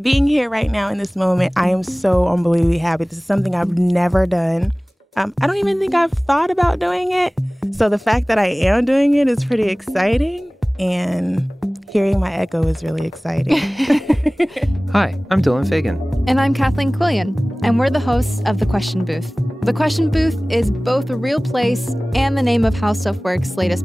being here right now in this moment, I am so unbelievably happy. This is something I've never done. Um, I don't even think I've thought about doing it. So the fact that I am doing it is pretty exciting. And hearing my echo is really exciting. Hi, I'm Dylan Fagan. And I'm Kathleen Quillian, and we're the hosts of The Question Booth. The Question Booth is both a real place and the name of How Stuff Works' latest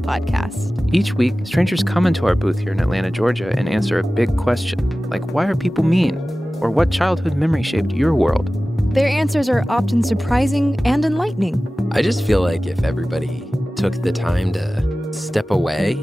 podcast. Each week, strangers come into our booth here in Atlanta, Georgia, and answer a big question, like why are people mean? Or what childhood memory shaped your world? Their answers are often surprising and enlightening. I just feel like if everybody took the time to step away,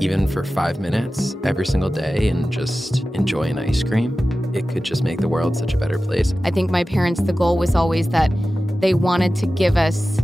even for five minutes every single day, and just enjoy an ice cream, it could just make the world such a better place. I think my parents, the goal was always that they wanted to give us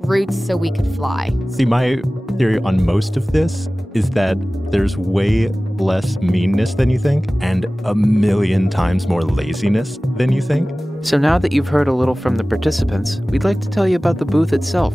roots so we could fly. See, my theory on most of this is that there's way less meanness than you think and a million times more laziness than you think. So now that you've heard a little from the participants, we'd like to tell you about the booth itself.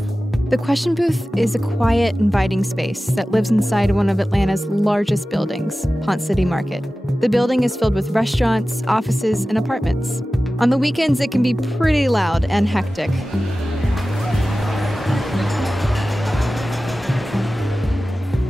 The Question Booth is a quiet, inviting space that lives inside one of Atlanta's largest buildings, Ponce City Market. The building is filled with restaurants, offices, and apartments. On the weekends, it can be pretty loud and hectic.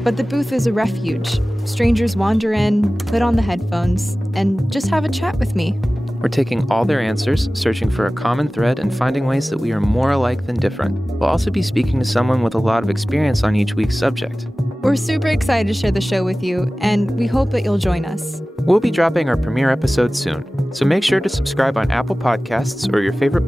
But the booth is a refuge. Strangers wander in, put on the headphones, and just have a chat with me. We're taking all their answers, searching for a common thread, and finding ways that we are more alike than different. We'll also be speaking to someone with a lot of experience on each week's subject. We're super excited to share the show with you, and we hope that you'll join us. We'll be dropping our premiere episode soon, so make sure to subscribe on Apple Podcasts or your favorite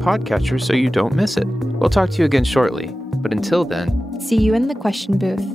podcatcher so you don't miss it. We'll talk to you again shortly, but until then, see you in the question booth.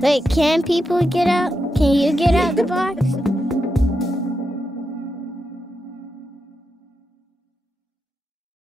Wait, can people get out? Can you get out the box?